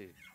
two,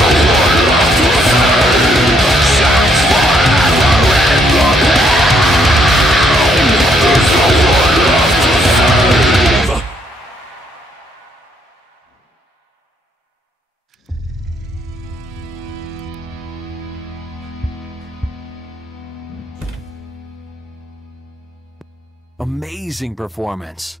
Amazing performance.